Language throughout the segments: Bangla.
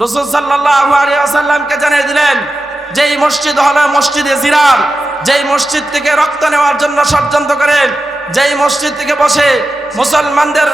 রসুল সাল্লাল্লাহু আলাইহি ওয়াসাল্লামকে জানিয়ে দিলেন, যেই মসজিদ হলো মসজিদে জিরার, যেই মসজিদ থেকে রক্ত নেওয়ার জন্য ষড়যন্ত্র করে, যেই মসজিদ থেকে বসে মুসলমানদের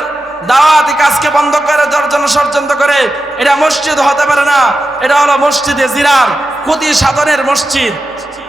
দাওয়াতি কাজকে বন্ধ করে দেওয়ার জন্য ষড়যন্ত্র করে, এটা মসজিদ হতে পারে না, এটা হলো মসজিদে জিরার, ক্ষতি সাধনের মসজিদ।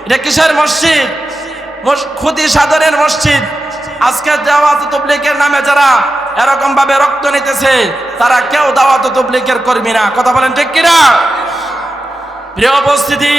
এটা কিসের মসজিদ? মস- ক্ষতি সাধনের মসজিদ। আজকে দাওয়াত তবলিকের নামে যারা এরকম ভাবে রক্ত নিতেছে, তারা কেউ দাওয়াত তবলিকের কর্মী না। কথা বলেন ঠিক কিনা? প্রিয় উপস্থিতি,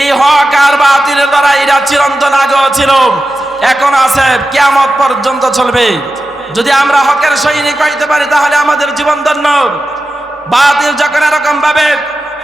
এই হক আর বাতিলের দ্বারা এরা চিরন্তন আগেও ছিল, এখন আছে, কিয়ামত পর্যন্ত চলবে। যদি আমরা হকের সৈনিক হইতে পারি, তাহলে আমাদের জীবন ধন্য। বাতিল যখন এরকম ভাবে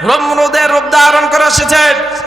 রমরুদের রূপ ধারণ করে এসেছে,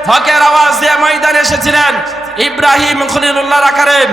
হকের আওয়াজ দিয়ে ময়দানে এসেছিলেন ইব্রাহিম খলিলুল্লাহ রাখারেন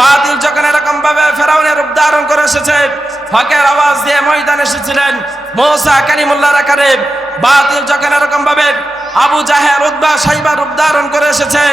বাতিল যখন এরকম ভাবে ফেরাউনের রূপ ধারণ করে এসেছে, হকের আওয়াজ দিয়ে ময়দানে এসেছিলেন মৌসা কালিমুল্লাহ রাখারেন বাতিল যখন এরকম ভাবে আবু জাহের উদ্বা সাইবার রূপ ধারণ করে এসেছে,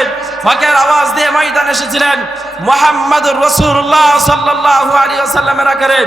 হকের আওয়াজ দিয়ে ময়দান এসেছিলেন মোহাম্মদুর রসুল্লাহ সাল্লাল্লাহু আলাইহি ওয়াসাল্লামের আকারে।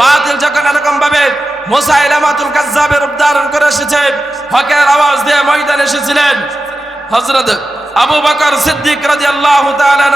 বাতিল যখন এরকম ভাবে মুসাইলামাতুল কাজ্জাবের রূপ ধারণ করে এসেছে, হকের আওয়াজ দিয়ে ময়দান এসেছিলেন। হযরত আবু বকর সিদ্দিক রাদিয়াল্লাহু তাআলা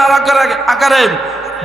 আকারে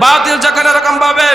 বাতিল যখন এরকম ভাবে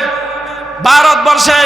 ভারতবর্ষে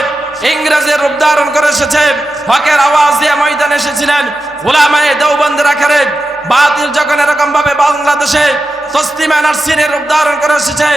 ইংরেজের রূপ ধারণ করে এসেছে, হকের আওয়াজ দিয়ে ময়দানে এসেছিলেন ওলামায়ে দেওবন্দের আকারে বাতিল যখন এরকম ভাবে বাংলাদেশে তসলিমা নার্সিনের রূপ ধারণ করে এসেছে,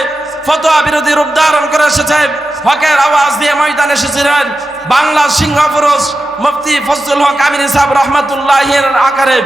ফতোয়া বিরোধী রূপ ধারণ করে এসেছে, হকের আওয়াজ দিয়ে ময়দানে এসেছিলেন বাংলার সিংহ পুরুষ মুফতি ফজলুল হক আমিন সাহেব রহমতুল্লাহের আকারে।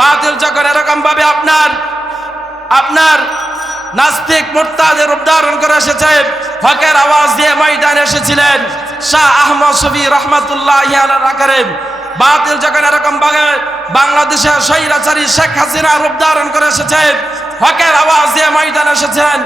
বাতিল যখন এরকম ভাবে আপনার আপনার নাস্তিক মুরতাদের উদ্ধারণ করে এসেছে। হকের আওয়াজ দিয়ে ময়দানে এসেছিলেন শাহ আহমদ শফি রহমতুল্লাহ আকারে বাতিল যখন এরকম ভাবে বাংলাদেশের স্বৈরাচারী শেখ হাসিনা রূপ ধারণ করে এসেছে, হকের আওয়াজ দিয়ে ময়দানে এসেছেন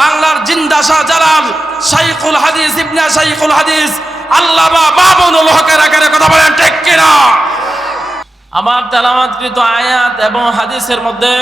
বাংলার জিন্দা শাহ জালাল শাইখুল হাদিস ইবনে শাইখুল হাদিস। আল্লামা মামুনুল হকের আকারে কথা বলেন, ঠিক কিনা? আমার তেলামাতকৃত আয়াত এবং হাদিসের মধ্যে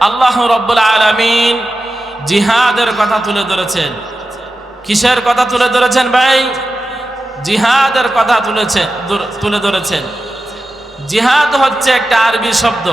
আল্লাহ রব্বুল আলামিন জিহাদের কথা তুলে ধরেছেন। কিসের কথা তুলে ধরেছেন ভাই? জিহাদের কথা তুলেছেন তুলে ধরেছেন। জিহাদ হচ্ছে একটা আরবি শব্দ।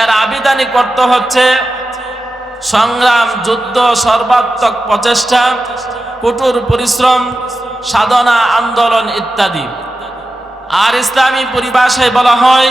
এর আবিধানিক অর্থ হচ্ছে সংগ্রাম, যুদ্ধ, সর্বাত্মক প্রচেষ্টা, কঠোর পরিশ্রম, সাধনা, আন্দোলন ইত্যাদি। আর ইসলামী পরিভাষায় বলা হয়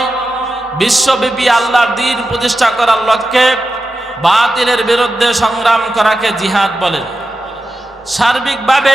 বিশ্বব্যাপী আল্লাহর দিন প্রতিষ্ঠা করার লক্ষ্যে বাতিলের বিরুদ্ধে সংগ্রাম করাকে জিহাদ বলে। সার্বিকভাবে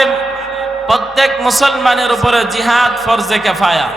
প্রত্যেক মুসলমানের উপরে জিহাদ ফরজে কেফায়া।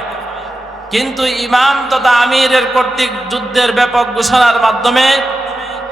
কিন্তু ইমাম তথা আমিরের কর্তৃক যুদ্ধের ব্যাপক ঘোষণার মাধ্যমে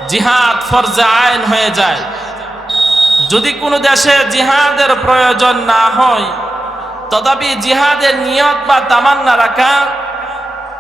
জিহাদ ফরজে আইন হয়ে যায়। যদি কোনো দেশে জিহাদের প্রয়োজন না হয়, তথাপি জিহাদের নিয়ত বা তামান্না রাখা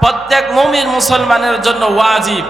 প্রত্যেক মুমিন মুসলমানের জন্য ওয়াজিব।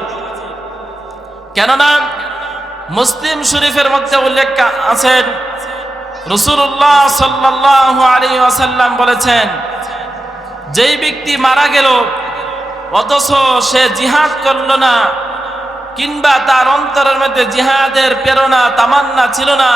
কেননা মুসলিম শরীফের মধ্যে উল্লেখ আছেন রসুল্লাহ সাল্লাহ আলী ওয়াসাল্লাম বলেছেন, যেই ব্যক্তি মারা গেল, অথচ সে জিহাদ করল না, কিংবা তার অন্তরের মধ্যে জিহাদের প্রেরণা, তামান্না ছিল না,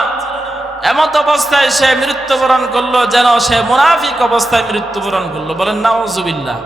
এমত অবস্থায় সে মৃত্যুবরণ করল যেন সে মুনাফিক অবস্থায় মৃত্যুবরণ করল। বলেন না নাউজুবিল্লাহ।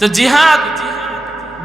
তো জিহাদ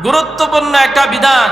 গুরুত্বপূর্ণ একটা বিধান।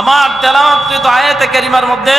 আমার তেলাওয়াতকৃত আয়াতে কারিমার মধ্যে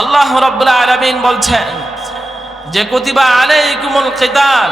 আল্লাহ রাব্বুল আলামিন বলছেন, যে কুতিবা আলাইকুমুল কিতাল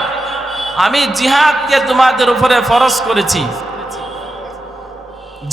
আমি জিহাদকে তোমাদের উপরে ফরজ করেছি।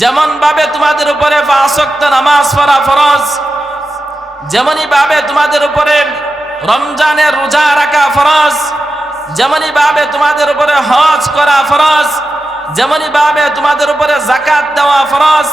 যেমন ভাবে তোমাদের উপরে আসক্ত নামাজ পড়া ফরজ যেমনই ভাবে তোমাদের উপরে রমজানের রোজা রাখা ফরজ যেমনই ভাবে তোমাদের উপরে হজ করা ফরজ যেমনই ভাবে তোমাদের উপরে জাকাত দেওয়া ফরজ,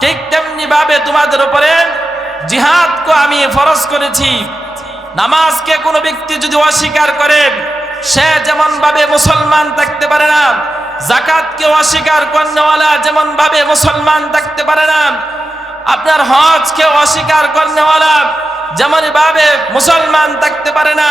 ঠিক তেমনি ভাবে তোমাদের উপরে জিহাদকে আমি ফরজ করেছি। নামাজকে কোনো ব্যক্তি যদি অস্বীকার করে, সে যেমন ভাবে মুসলমান থাকতে পারে না জাকাতকে অস্বীকার করেওয়ালা যেমন ভাবে মুসলমান থাকতে পারে না, আপনার হজকে অস্বীকার করেওয়ালা যেমন ভাবে মুসলমান থাকতে পারে না,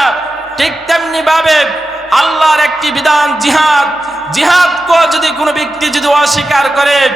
ঠিক তেমনি ভাবে আল্লাহর একটি বিধান, জিহাদ। জিহাদকে যদি কোনো ব্যক্তি যদি অস্বীকার করে,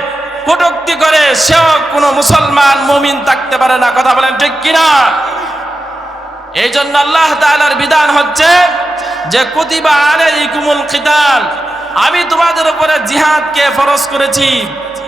কটুক্তি করে, সেও কোনো মুসলমান, মুমিন থাকতে পারে না। কথা বলেন ঠিক কিনা? এই জন্য আল্লাহ তাআলার বিধান হচ্ছে যে, কুতিবা আলাইকুমুল খিতাল। আমি তোমাদের উপরে জিহাদকে ফরজ করেছি।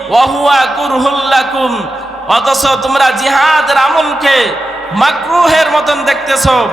ওয়াহুয়া কুরহুল লাকুম। অথচ তোমরা জিহাদের আমলকে মাকরুহের মতন দেখতেছো।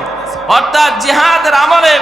অর্থাৎ জিহাদের আমলে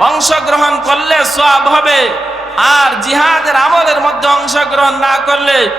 অংশগ্রহণ করলে সব হবে। আর জিহাদের আমলের মধ্যে অংশগ্রহণ না করলে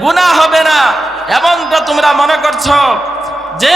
গুনাহ হবে না। এমনটা তোমরা মনে করছ? যে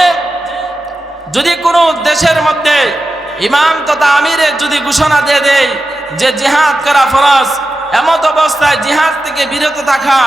যদি কোনো দেশের মধ্যে ইমাম তথা আমিরে যদি ঘোষণা দিয়ে দেয় যে জিহাদ করা ফরজ, এমত অবস্থায় জিহাদ থেকে বিরত থাকা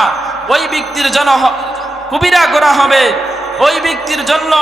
ওই ব্যক্তির জন্য কবিরা করা হবে। ওই ব্যক্তির জন্য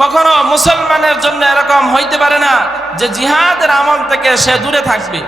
কখনো মুসলমানের জন্য এরকম হইতে পারে না যে জিহাদের আমল থেকে সে দূরে থাকবে।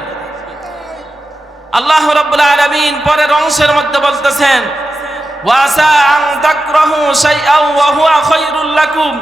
আল্লাহ রাব্বুল আলামিন পরের অংশের মধ্যে বলতেছেন, ওয়াসা আন তাকরাহু শাইআন ওয়া হুয়া খায়রুল লাকুম।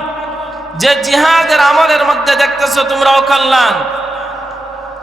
যে জিহাদের আমলের মধ্যে দেখতেছো তোমরা অকল্যাণ।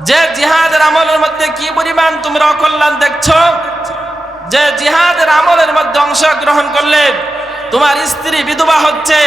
যে জিহাদের আমলের মধ্যে কি পরিমাণ তোমরা অকল্যাণ দেখছ? যে জিহাদের আমলের মধ্যে অংশগ্রহণ করলে তোমার স্ত্রী বিধবা হচ্ছে।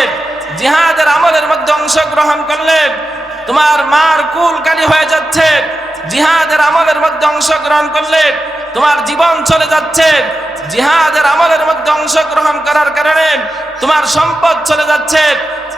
জিহাদের আমলের মধ্যে অংশগ্রহণ করলে তোমার মার কুল কালি হয়ে যাচ্ছে। জিহাদের আমলের মধ্যে অংশগ্রহণ করলে তোমার জীবন চলে যাচ্ছে। জিহাদের আমলের মধ্যে অংশগ্রহণ করার কারণে তোমার সম্পদ চলে যাচ্ছে।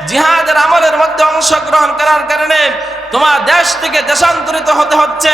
জিহাদের আমলের মধ্যে অংশগ্রহণ করার কারণে তোমার দেশ থেকে দেশান্তরিত হতে হচ্ছে।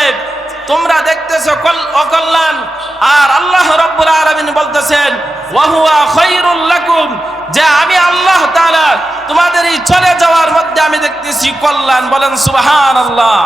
তোমরা দেখতেছো কল- অকল্যাণ। আর আল্লাহ রব্বুল আলামিন বলতেছেন ওয়াহুয়া খায়রুল লাকুম। যে আমি আল্লাহ তাআলা তোমাদের এই চলে যাওয়ার মধ্যে আমি দেখতেছি কল্যাণ। বলেন, সুবহানাল্লাহ।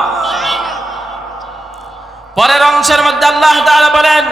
পরের অংশের মধ্যে আল্লাহ তাআলা বলেন,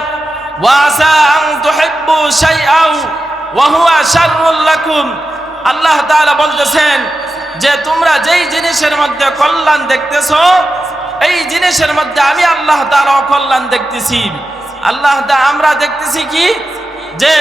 ওয়াসা আন তুহিব্বু শাইআন ওয়া হুয়া শাররুল লাকুম। আল্লাহ তাআলা বলতেছেন যে, তোমরা যেই জিনিসের মধ্যে কল্যাণ দেখতেছো, এই জিনিসের মধ্যে আমি আল্লাহ তাআলা অকল্যাণ দেখতেছি। আল্লাহ আমরা দেখতেছি কি? যে,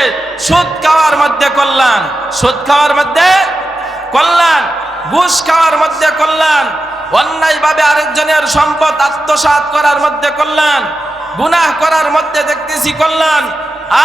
সুদ খাওয়ার মধ্যে কল্যাণ, সুদ খাওয়ার মধ্যে কল্যাণ, ঘুষ খাওয়ার মধ্যে কল্যাণ, অন্যায়ভাবে আরেকজনের সম্পদ আত্মসাত করার মধ্যে কল্যাণ, গুনাহ করার মধ্যে দেখতেছি কল্যাণ।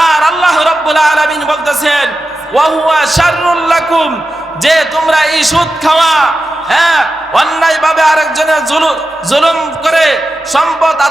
আর আল্লাহ রব্বুল আলমিন বলতেছেন ওয়াহুয়া শাররুল যে তোমরা এই সুদ খাওয়া হ্যাঁ অন্যায়ভাবে আরেকজনের জুলু- জুলুম করে সম্পদ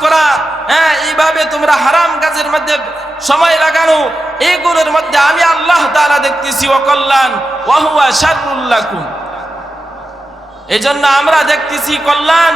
করা হ্যাঁ এইভাবে তোমরা হারাম কাজের মধ্যে সময় লাগানো এইগুলোর মধ্যে আমি আল্লাহ দেখতেছি এই জন্য আমরা দেখতেছি কল্যাণ,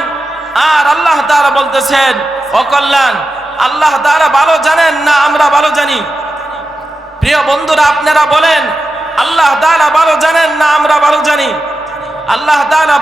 আর আল্লাহ তাআলা বলতেছেন অকল্যাণ। আল্লাহ তাআলা ভালো জানেন না আমরা ভালো জানি। প্রিয় বন্ধুরা, আপনারা বলেন, আল্লাহ তাআলা ভালো জানেন না আমরা ভালো জানি? আল্লাহ তাআলা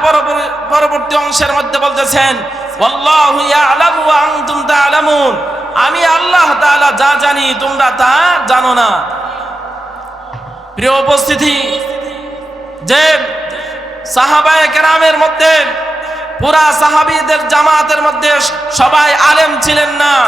পরবর্তী- অংশের মধ্যে বলতেছেন, ওয়াল্লাহু ইয়ালামু ওয়া আনতুম তা'লামুন আমি আল্লাহ তাআলা যা জানি, তোমরা তা জানো না। প্রিয় উপস্থিতি, যে সাহাবায়ে কেরামের মধ্যে, পুরা সাহাবীদের জামাতের মধ্যে সবাই আলেম ছিলেন না।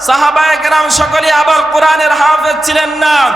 সাহাবায়ে কেরাম সকলে আবার কোরআনের হাফেজ ছিলেন না।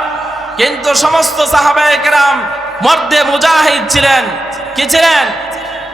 কিন্তু সমস্ত সাহাবায়ে কেরাম মর্দে মুজাহিদ ছিলেন। কি ছিলেন?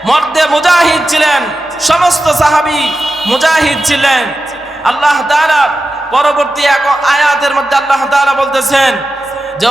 মর্দে মুজাহিদ ছিলেন। সমস্ত সাহাবী মুজাহিদ ছিলেন। আল্লাহ তাআলা পরবর্তী এক আয়াতের মধ্যে আল্লাহ তাআলা বলতেছেন যে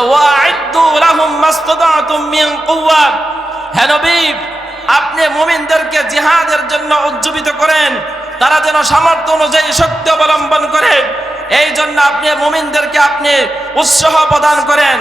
আপনি মুমিনদেরকে জিহাদের জন্য উজ্জীবিত করেন। তারা যেন সামর্থ্য অনুযায়ী শক্তি অবলম্বন করে। এই জন্য আপনি মুমিনদেরকে আপনি উৎসাহ প্রদান করেন।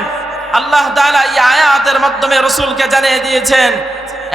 আল্লাহ তাআলা এই আয়াতের মাধ্যমে রসুলকে জানিয়ে দিয়েছেন।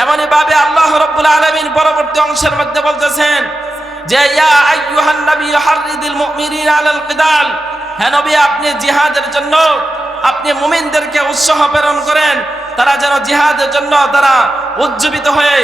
এমনই ভাবে আল্লাহ রব্বুল আলামিন পরবর্তী অংশের মধ্যে বলতেছেন যে, ইয়া আইয়ুহান নবী, হাররিদিল মুমিনিনা আলাল কিতাল হে নবী, আপনি জিহাদের জন্য আপনি মুমিনদেরকে উৎসাহ প্রেরণ করেন। তারা যেন জিহাদের জন্য তারা উজ্জীবিত হয়ে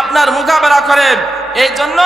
আপনার মোকাবেলা করেন এই জন্য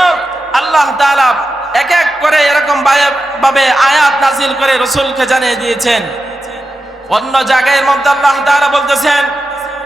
আল্লাহ তাআলা এক এক করে এরকম ভাবে- আয়াত নাজিল করে রসুলকে জানিয়ে দিয়েছেন। অন্য জায়গায় মধ্যে আল্লাহ তাআলা বলতেছেন,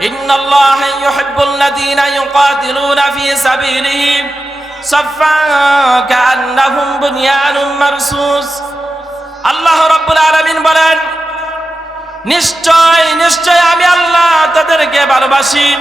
ইন্নাল্লাহা ইউহিব্বুল্লাযীনা ইউকাতিলুনা ফী সাবিলিহি সাফফান কাআন্নাহুম বুনয়ানুম মারসুস। আল্লাহ রাব্বুল আলামিন বলেন, নিশ্চয় নিশ্চয় আমি আল্লাহ তাদেরকে ভালোবাসি।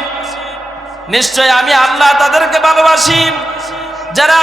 নিশ্চয় আমি আল্লাহ তাদেরকে ভালোবাসি। যারা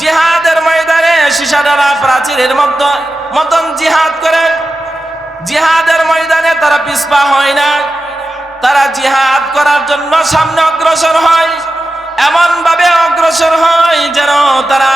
জিহাদের ময়দানে শিশাদারা প্রাচীরের মতো মতন জিহাদ করেন জিহাদের ময়দানে তারা পিছপা হয় না। তারা জিহাদ করার জন্য সামনে অগ্রসর হয়। এমন ভাবে অগ্রসর হয় যেন তারা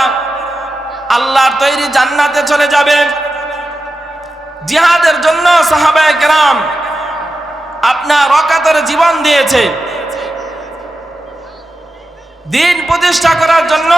আল্লাহর তৈরি জান্নাতে চলে যাবে। জিহাদের জন্য সাহাবায়ে কেরাম আপনার অকাতরে জীবন দিয়েছে। দিন প্রতিষ্ঠা করার জন্য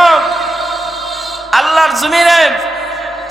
আল্লাহর জমিনে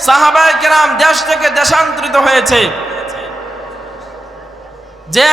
সাহাবায়ে কেরাম দেশ থেকে দেশান্তরিত হয়েছে। যে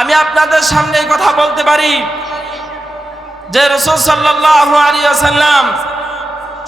আমি আপনাদের সামনে কথা বলতে পারি, যে রসুল আসাল্লাম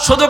শুধু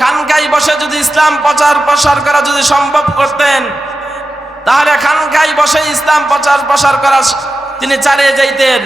খানকাই বসে যদি ইসলাম প্রচার প্রসার করা যদি সম্ভব করতেন, তাহলে খানকাই বসে ইসলাম প্রচার প্রসার করা তিনি চালিয়ে যাইতেন।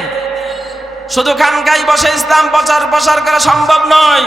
শুধু খানকাই বসে ইসলাম প্রচার প্রসার করা সম্ভব নয়।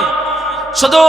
শুধু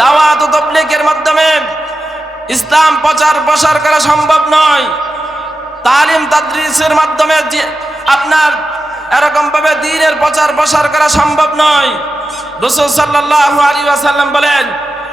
দাওয়াত ও তবলিকের মাধ্যমে ইসলাম প্রচার প্রসার করা সম্ভব নয়। তালিম তাদ্রিসের মাধ্যমে আপনার এরকম ভাবে দিনের প্রচার প্রসার করা সম্ভব নয়। রসুল সাল্লাল্লাহু আলাইহি ওয়াসাল্লাম বলেন,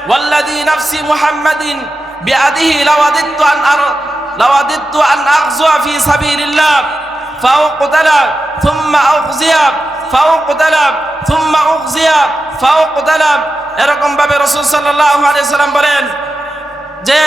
ওয়াল্লাযী নাফসি মুহাম্মাদিন বিআদিহি লাওয়াদিতু আন আর লাওয়াদিতু আন আগজুয়া ফি সাবিলিল্লাহ ফাউকতালা থুম্মা আউগজিয়া ফাউকতালা থুম্মা উগজিয়া ফাউকতালা এরকম ভাবে রসুল সাল্লাল্লাহু আলাইহি সাল্লাম বলেন যে,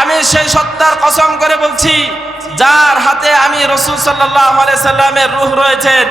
আমি সেই সত্তার কসম করে বলছি, যার হাতে আমি রসুল সাল্লাহ সাল্লামের রুহ রয়েছেন,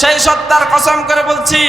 সেই সত্তার কসম করে বলছি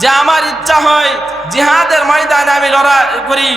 যে আমার ইচ্ছা হয় জিহাদের ময়দানে আমি লড়াই করি,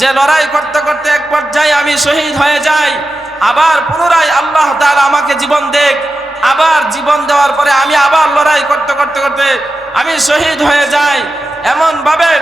যে লড়াই করতে করতে এক পর্যায়ে আমি শহীদ হয়ে যাই, আবার পুনরায় আল্লাহ তাআলা আমাকে জীবন দেখ আবার জীবন দেওয়ার পরে আমি আবার লড়াই করতে করতে করতে আমি শহীদ হয়ে যাই। এমন ভাবে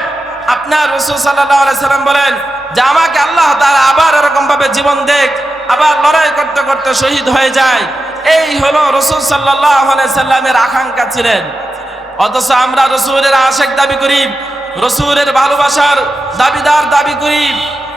আপনার রসুল সাল্লাম বলেন যে আমাকে আল্লাহ তারা আবার এরকম ভাবে জীবন দেখ, আবার লড়াই করতে করতে শহীদ হয়ে যায় এই হলো রসুল সাল্লামের আকাঙ্ক্ষা ছিলেন। অথচ আমরা রসুলের আশেক দাবি করি, রসুলের ভালোবাসার দাবিদার দাবি করি,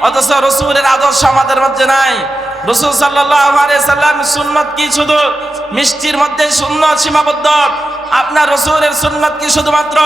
অথচ রসুলের আদর্শ আমাদের মধ্যে নাই। রসুল সাল্লাম সুন্নত কি শুধু মিষ্টির মধ্যে সুন্নত সীমাবদ্ধ। আপনার রসুলের সুন্নত কি শুধুমাত্র?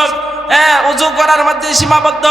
উজু করার মধ্যে সীমাবদ্ধ।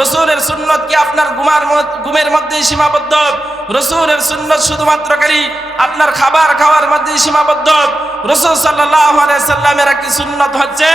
রসুলের সুন্নত কি আপনার গুমার গুমের মধ্যে সীমাবদ্ধ? রসুলের সুন্নত শুধুমাত্রকারী আপনার খাবার খাওয়ার মধ্যে সীমাবদ্ধ। রসুল সাল্লাহ সাল্লামের একটি সুন্নত হচ্ছে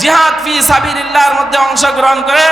জিহাদ ফি সাবিরিল্লাহর মধ্যে অংশগ্রহণ করে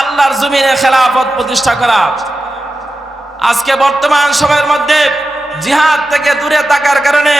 আল্লাহর জমিনে খেলাফত প্রতিষ্ঠা করা। আজকে বর্তমান সময়ের মধ্যে জিহাদ থেকে দূরে থাকার কারণে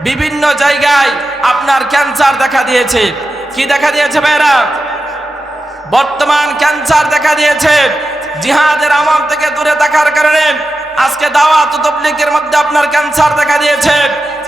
বিভিন্ন জায়গায় আপনার ক্যান্সার দেখা দিয়েছে। কি দেখা দিয়েছে ভাইরা বর্তমান ক্যান্সার দেখা দিয়েছে। জিহাদের আমল থেকে দূরে থাকার কারণে আজকে দাওয়াত তবলিকের মধ্যে আপনার ক্যান্সার দেখা দিয়েছে।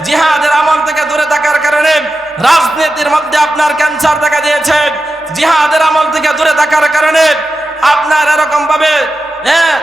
জিহাদের আমল থেকে দূরে থাকার কারণে রাজনীতির মধ্যে আপনার ক্যান্সার দেখা দিয়েছে। জিহাদের আমল থেকে দূরে থাকার কারণে আপনার এরকম ভাবে হ্যাঁ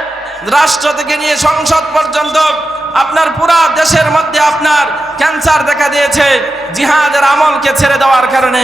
রাষ্ট্র থেকে নিয়ে সংসদ পর্যন্ত আপনার পুরা দেশের মধ্যে আপনার ক্যান্সার দেখা দিয়েছে, জিহাদের আমলকে ছেড়ে দেওয়ার কারণে।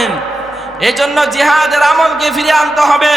এই জন্য জিহাদের আমলকে ফিরে আনতে হবে।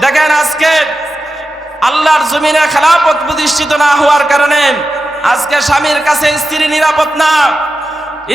দেখেন আজকে আল্লাহর জমিনে খেলাপথ প্রতিষ্ঠিত না হওয়ার কারণে আজকে স্বামীর কাছে স্ত্রী নিরাপদ না।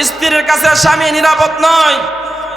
স্ত্রীর কাছে স্বামী নিরাপদ নয়।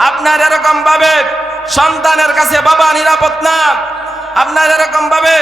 আপনার এরকম ভাবে সন্তানের কাছে বাবা নিরাপদ না। আপনার এরকম ভাবে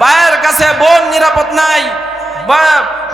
ভাইয়ের কাছে বোন নিরাপদ নাই।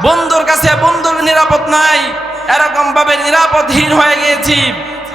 বন্ধুর কাছে বন্ধুর নিরাপদ নাই। এরকম ভাবে নিরাপদহীন হয়ে গিয়েছি।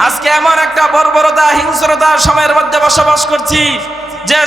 আজকে এমন একটা বর্বরতা হিংস্রতার সময়ের মধ্যে বসবাস করছি যে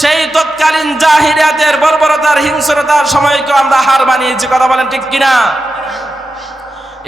সেই তৎকালীন জাহিরিয়াতের বর্বরতার, হিংস্রতার সময়কে আমরা হার বানিয়েছি কথা বলেন ঠিক কিনা?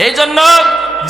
এই জন্য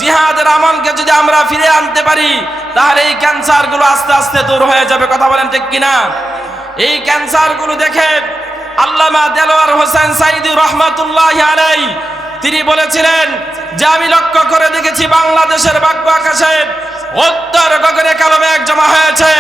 জিহাদের আমলকে যদি আমরা ফিরে আনতে পারি, তাহলে এই ক্যান্সারগুলো আস্তে আস্তে দূর হয়ে যাবে। কথা বলেন ঠিক কিনা? এই ক্যান্সারগুলো দেখে আল্লামা দেলোয়ার হোসেন সাইদি রহমাতুল্লাহ আলাই তিনি বলেছিলেন, যে আমি লক্ষ্য করে দেখেছি বাংলাদেশের বাক্য আকাশে উত্তর গগনে কালো মেঘ জমা হয়েছে।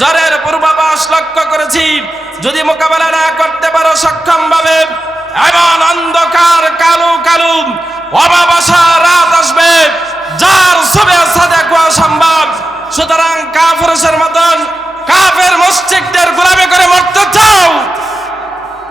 জ্বরের পূর্বাভাস লক্ষ্য করেছি। যদি মোকাবেলা না করতে পারো সক্ষম ভাবে এমন অন্ধকার, কালো কালো অবাবাসা রাত আসবে, যার সবে সাথে কোয়া সম্ভব। সুতরাং কাফরসের মতন, কাফের মসজিদদের গোলামি করে মরতে চাও।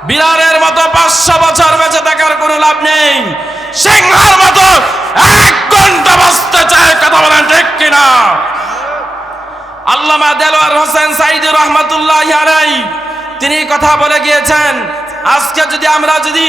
বিড়ালের মতো পাঁচশো বছর বেঁচে থাকার কোনো লাভ নেই। সিংহের মতো এক ঘণ্টা বাঁচতে চায়, কথা বলেন ঠিক কিনা? আল্লামা দেলোয়ার হোসেন সাইদুর রহমতুল্লাহ আলাই, তিনি কথা বলে গিয়েছেন, আজকে যদি আমরা যদি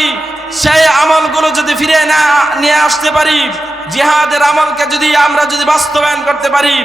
সেই আমলগুলো যদি ফিরে না, নিয়ে আসতে পারি, জিহাদের আমলকে যদি আমরা যদি বাস্তবায়ন করতে পারি,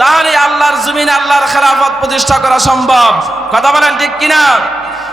তাহলে আল্লাহর জমিনে, আল্লাহর খেলাফত প্রতিষ্ঠা করা সম্ভব। কথা বলেন ঠিক কিনা?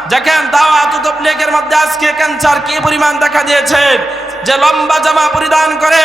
দেখেন দাওয়াত মধ্যে আজকে ক্যান্সার কি পরিমাণ দেখা দিয়েছে? যে লম্বা জামা পরিধান করে,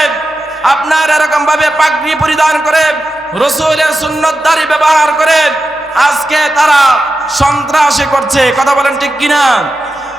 আপনার এরকম ভাবে পাগড়ি পরিধান করে, রসুলের সুন্নত দাড়ি ব্যবহার করে, আজকে তারা সন্ত্রাসী করছে। কথা বলেন ঠিক কিনা?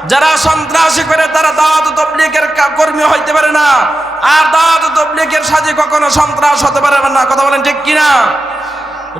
যারা সন্ত্রাসী করে, তারা দাওয়াত তবলিগের কর্মী হইতে পারে না। আর দাওয়াত তবলিগের সাথে কখনো সন্ত্রাস হতে পারে না। কথা বলেন ঠিক কিনা?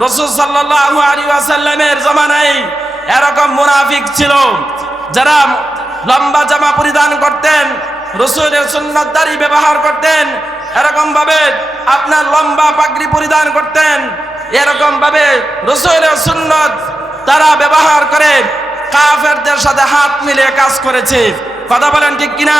রসুল সাল্লাল্লাহু আলাইহি ওয়াসাল্লামের জামানায় এরকম মুনাফিক ছিল, যারা লম্বা জামা পরিধান করতেন, রসুলের সুন্নত দাড়ি ব্যবহার করতেন এরকম ভাবে আপনার লম্বা পাগড়ি পরিধান করতেন এরকম ভাবে রসুলের সুন্নত তারা ব্যবহার করে কাফেরদের সাথে হাত মিলে কাজ করেছে। কথা বলেন ঠিক কিনা?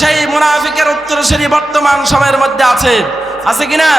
সেই মুনাফিকের উত্তরসূরি বর্তমান সময়ের মধ্যে আছে। আছে কিনা?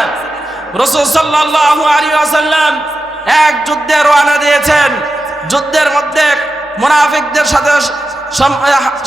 রসুল সাল্লাল্লাহু আলাইহি ওয়াসাল্লাম এক যুদ্ধে রওনা দিয়েছেন। যুদ্ধের মধ্যে মুনাফিকদের সাথে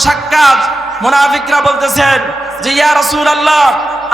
সাক্ষাৎ। মুনাফিকরা বলতেছেন যে, ইয়া রাসূলুল্লাহ,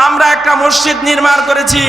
আমরা একটা মসজিদ নির্মাণ করেছি।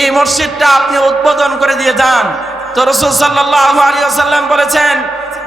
এই মসজিদটা আপনি উদ্বোধন করে দিয়ে যান। তো রসুল আলাইহি ওয়াসাল্লাম বলেছেন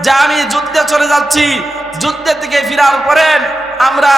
যে, আমি যুদ্ধে চলে যাচ্ছি। যুদ্ধের থেকে ফিরার পরে আমরা,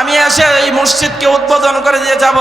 আমি এসে এই মসজিদকে উদ্বোধন করে দিয়ে যাব।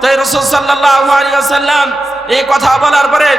তাই রসুল সাল্লাল্লাহু আলাইহি ওয়াসাল্লাম এই কথা বলার পরে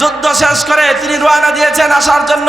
যুদ্ধ শেষ করে তিনি রওনা দিয়েছেন আসার জন্য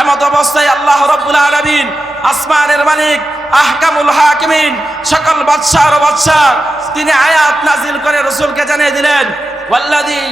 এমত অবস্থায় আল্লাহ রাব্বুল আলামিন আসমানের মালিক আহকামুল হাকিমিন সকল বাদশার বাদশা তিনি আয়াত নাজিল করে রসুলকে জানিয়ে দিলেন ওয়াল্লাযী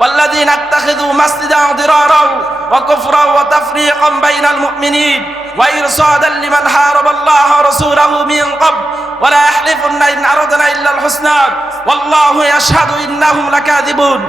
والذين اتخذوا مسجدا ضرارا وكفرا وتفريقا بين المؤمنين وإرصادا لمن حارب الله ورسوله من قبل ولا يحلفن إن أردنا إلا الحسنى والله يشهد إنهم لكاذبون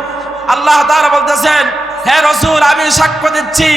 আল্লাহ তাআলা বলতেছেন, হে রসুল, আমি সাক্ষ্য দিচ্ছি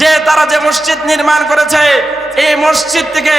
যে তারা যে মসজিদ নির্মাণ করেছে, এই মসজিদ থেকে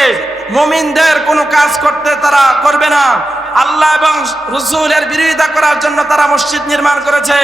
মুমিনদের কোনো কাজ করতে তারা করবে না। আল্লাহ এবং রসুলের বিরোধিতা করার জন্য তারা মসজিদ নির্মাণ করেছে।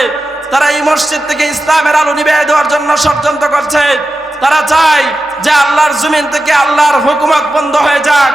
তারা এই মসজিদ থেকে ইসলামের আলো নিবে দেওয়ার জন্য ষড়যন্ত্র করছে। তারা চায় যে আল্লাহর জমিন থেকে আল্লাহর হুকুমত বন্ধ হয়ে যাক।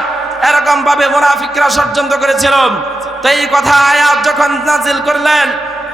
এরকম ভাবে মুনাফিকরা ষড়যন্ত্র করেছিল। তো এই কথা আয়াত যখন নাজিল করলেন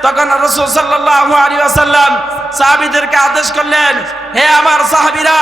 তখন রসুল সাল্লাল্লাহু আলাইহি ওয়াসাল্লাম সাহাবীদেরকে আদেশ করলেন, হে আমার সাহাবীরা,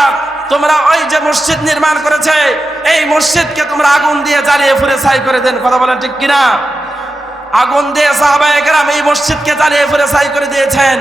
তোমরা ওই যে মসজিদ নির্মাণ করেছে, এই মসজিদকে তোমরা আগুন দিয়ে জ্বালিয়ে ফুরে ছাই করে দেন। কথা বলেন ঠিক কিনা? আগুন দিয়ে সাহাবায়ে কেরাম এই মসজিদকে জ্বালিয়ে ফুরে ছাই করে দিয়েছেন।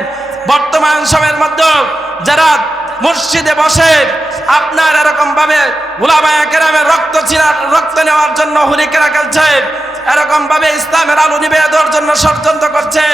বর্তমান সময়ের মধ্যে যারা মসজিদে বসে, আপনার এরকম ভাবে উলামায়ে কেরামের রক্ত চিনা রক্ত নেওয়ার জন্য হুলিকেরা খেলছে। এরকম ভাবে ইসলামের আলো নিবে দেওয়ার জন্য ষড়যন্ত্র করছে।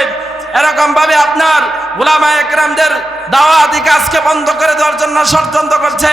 এরকম ভাবে আপনার উলামায়ে কেরামদের দাওয়াতি কাজকে বন্ধ করে দেওয়ার জন্য ষড়যন্ত্র করছে।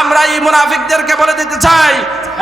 আমরা এই মুনাফিকদেরকে বলে দিতে চাই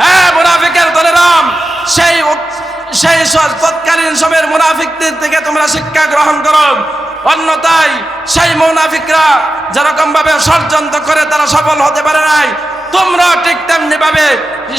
হ্যাঁ মুনাফিকের দলেরাম সেই সেই তৎকালীন সময়ের মুনাফিকদের থেকে তোমরা শিক্ষা গ্রহণ করো। অন্যতায় সেই মুনাফিকরা যেরকম ভাবে ষড়যন্ত্র করে তারা সফল হতে পারে নাই, তোমরা ঠিক তেমনি ভাবে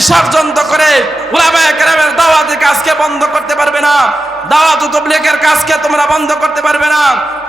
ষড়যন্ত্র করে উলামায়ে কেরামের দাওয়াতের কাজকে বন্ধ করতে পারবে না। দাওয়াত ও তবলিগের কাজকে তোমরা বন্ধ করতে পারবে না।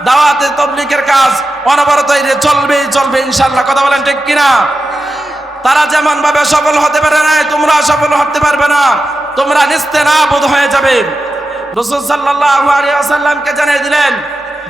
দাওয়াতে তবলিগের কাজ অনবরত চলবেই চলবে ইনশাল্লাহ কথা বলেন ঠিক কিনা? তারা যেমন ভাবে সফল হতে পারে না তোমরা সফল হতে পারবে না। তোমরা নিস্তে না বোধ হয়ে যাবে। রসুল ওয়াসাল্লামকে জানিয়ে দিলেন,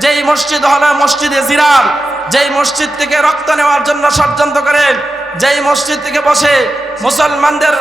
যেই মসজিদ হলো মসজিদে জিরার, যেই মসজিদ থেকে রক্ত নেওয়ার জন্য ষড়যন্ত্র করেন যেই মসজিদ থেকে বসে মুসলমানদের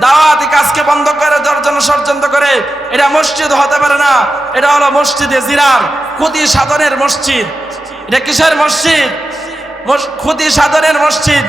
দাওয়াতি কাজকে বন্ধ করে জন্য ষড়যন্ত্র করে, এটা মসজিদ হতে পারে না। এটা হলো মসজিদে জিরার ক্ষতি সাধনের মসজিদ। এটা কিসের মসজিদ? মস- ক্ষতি সাধনের মসজিদ।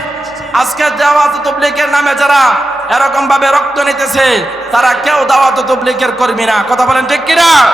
আজকে দাওয়াত তবলিকের নামে যারা এরকম ভাবে রক্ত নিতেছে, তারা কেউ দাওয়াত তবলিকের কর্মী না। কথা বলেন ঠিক কিনা?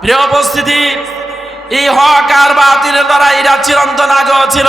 প্রিয় উপস্থিতি, এই হক আর বাতিলের দ্বারা এরা চিরন্তন আগেও ছিল।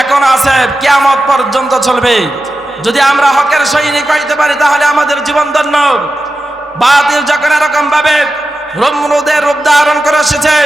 এখন আছে, কিয়ামত পর্যন্ত চলবে। যদি আমরা হকের সৈনিক হইতে পারি, তাহলে আমাদের জীবন ধন্য। বাতিল যখন এরকম ভাবে রমরুদের রূপ ধারণ করে এসেছে,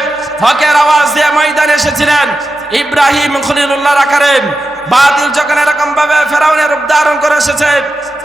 হকের আওয়াজ দিয়ে ময়দানে এসেছিলেন ইব্রাহিম খলিলুল্লাহ রাখারেন বাতিল যখন এরকম ভাবে ফেরাউনের রূপ ধারণ করে এসেছে,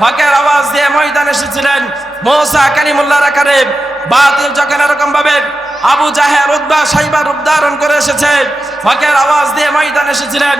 হকের আওয়াজ দিয়ে ময়দানে এসেছিলেন মৌসা কালিমুল্লাহ রাখারেন বাতিল যখন এরকম ভাবে আবু জাহের উদ্বা সাইবা রূপ ধারণ করে এসেছে। হকের আওয়াজ দিয়ে ময়দানে এসেছিলেন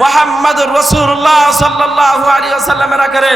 মোহাম্মদুর রসুল্লাহ সাল্লাল্লাহু আলাইহি ওয়াসাল্লামের আকারে।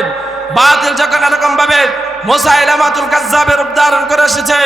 বাতিল যখন এরকম ভাবে মুসাইলামাতুল কাজ্জাবের রূপ ধারণ করে এসেছে,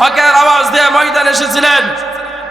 হকের আওয়াজ দিয়ে ময়দানে এসেছিলেন।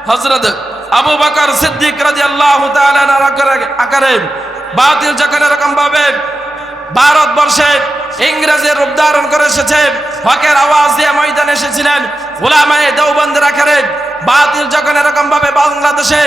হজরত আবু বকর সিদ্দিক রাদিয়াল্লাহু তাআলা আকারে বাতিল যখন এরকম ভাবে ভারতবর্ষে ইংরেজের রূপ ধারণ করে এসেছে। হকের আওয়াজ দিয়ে ময়দানে এসেছিলেন। ওলামায়ে দেওবন্দের আকারে বাতিল যখন এরকম ভাবে বাংলাদেশে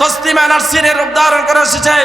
তসলিমা নার্সিনের রূপ ধারণ করে এসেছে,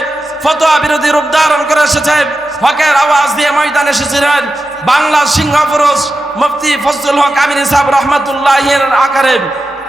ফতোয়া বিরোধী রূপ ধারণ করে এসেছে, হকের আওয়াজ দিয়ে ময়দানে এসেছিলেন বাংলার সিংহ পুরুষ মুফতি ফজলুল হক আমিন সাহেব রহমতুল্লাহের আকারে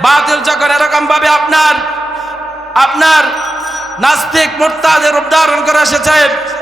বাতিল যখন এরকম ভাবে আপনার আপনার নাস্তিক মুরতাদের রূপ ধারণ করে এসেছে,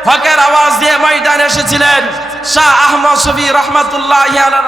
হকের আওয়াজ দিয়ে ময়দানে এসেছিলেন। শাহ আহমদ শফি রহমতুল্লাহ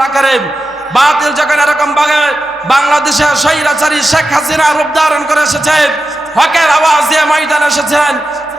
আকারে বাতিল যখন এরকম ভাবে বাংলাদেশের স্বৈরাচারী শেখ হাসিনা রূপ ধারণ করে এসেছে হকের আওয়াজ দিয়ে ময়দানে এসেছেন,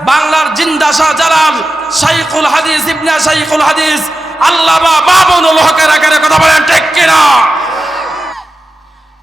বাংলার জিন্দা শাহ জালাল শাইখুল হাদিস ইবনে শাইখুল হাদিস আল্লামা মামুনুল হকের আকারে কথা বলেন, ঠিক কিনা?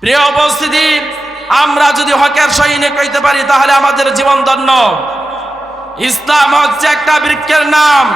প্রিয় উপস্থিতি, আমরা যদি হকের সৈনিক হইতে পারি, তাহলে আমাদের জীবন ধন্য। ইসলাম হচ্ছে একটা বৃক্ষের নাম।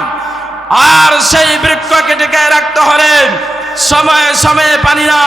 আর সেই বৃক্ষকে টিকে রাখতে হলে সময়ে সময়ে পানি না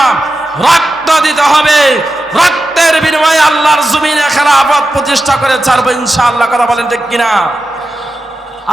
রক্ত দিতে হবে। রক্তের বিনিময়ে আল্লাহর জমিনে খেলাফত প্রতিষ্ঠা করে ছাড়বো ইনশাআল্লাহ, কথা বলেন ঠিক কিনা?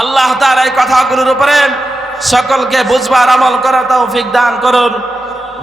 আল্লাহ তার এই কথাগুলোর উপরে সকলকে বুঝবার আমল করার তৌফিক দান করুন।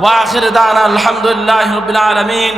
ওয়া আখির দান আলহামদুলিল্লাহি রাব্বিল আলামিন।